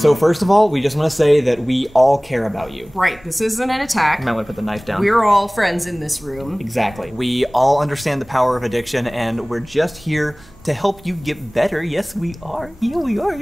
So first of all, we just want to say that we all care about you. Right, this isn't an attack. I might want to put the knife down. We're all friends in this room. Exactly. We all understand the power of addiction, and we're just here to help you get better. Yes, we are. Yeah, we are.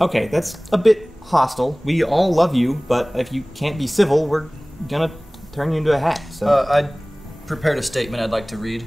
Okay, that's a bit hostile. We all love you, but if you can't be civil, we're gonna turn you into a hat. So. Uh, I prepared a statement I'd like to read.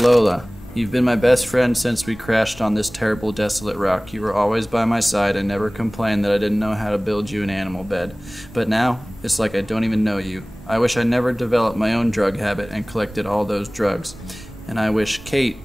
Lola, you've been my best friend since we crashed on this terrible, desolate rock. You were always by my side and never complained that I didn't know how to build you an animal bed. But now, it's like I don't even know you. I wish I never developed my own drug habit and collected all those drugs. And I wish Kait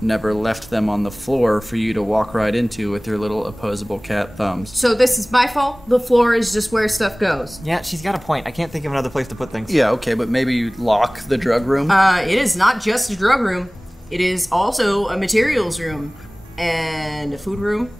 never left them on the floor for you to walk right into with your little opposable cat thumbs. So this is my fault. The floor is just where stuff goes. yeah, she's got a point. I can't think of another place to put things. Yeah, okay, but maybe you lock the drug room? Uh, it is not just a drug room. It is also a materials room and a food room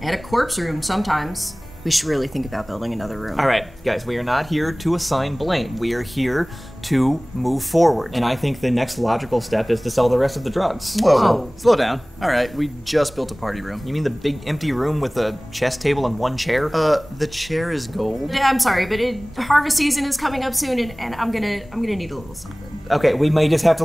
and a corpse room sometimes. We should really think about building another room. All right, guys, we are not here to assign blame. We are here to move forward. And I think the next logical step is to sell the rest of the drugs. Whoa, Oh. slow down. All right, we just built a party room. You mean the big empty room with a chess table and one chair? Uh, the chair is gold. I'm sorry, but it, harvest season is coming up soon, and, and I'm gonna I'm gonna need a little something. okay, we may just have to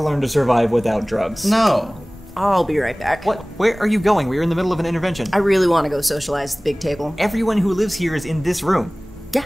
learn to survive without drugs. No. I'll be right back. What? Where are you going? We are in the middle of an intervention. I really want to go socialize at the big table. Everyone who lives here is in this room. Yeah.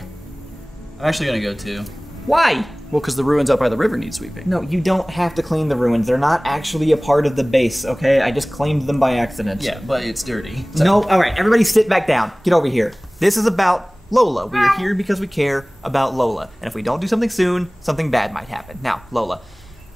I'm actually gonna go too. Why? Well, because the ruins out by the river need sweeping. No, you don't have to clean the ruins. They're not actually a part of the base, okay? I just claimed them by accident. Yeah, but it's dirty. No, alright, everybody sit back down. Get over here. This is about Lola. We are here because we care about Lola. And if we don't do something soon, something bad might happen. Now, Lola,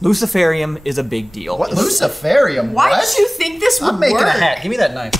Luciferium is a big deal. What? Luciferium? Why what? did you think this would I'm making work? a hat. Give me that knife.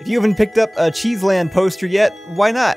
If you haven't picked up a Cheeseland poster yet, why not?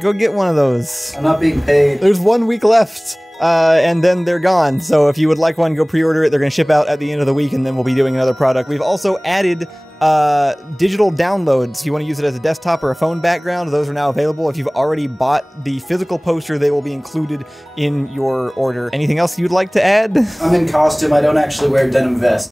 Go get one of those. I'm not being paid. There's one week left, uh, and then they're gone. So if you would like one, go pre-order it. They're going to ship out at the end of the week, and then we'll be doing another product. We've also added uh, digital downloads. If you want to use it as a desktop or a phone background, those are now available. If you've already bought the physical poster, they will be included in your order. Anything else you'd like to add? I'm in costume. I don't actually wear denim vest.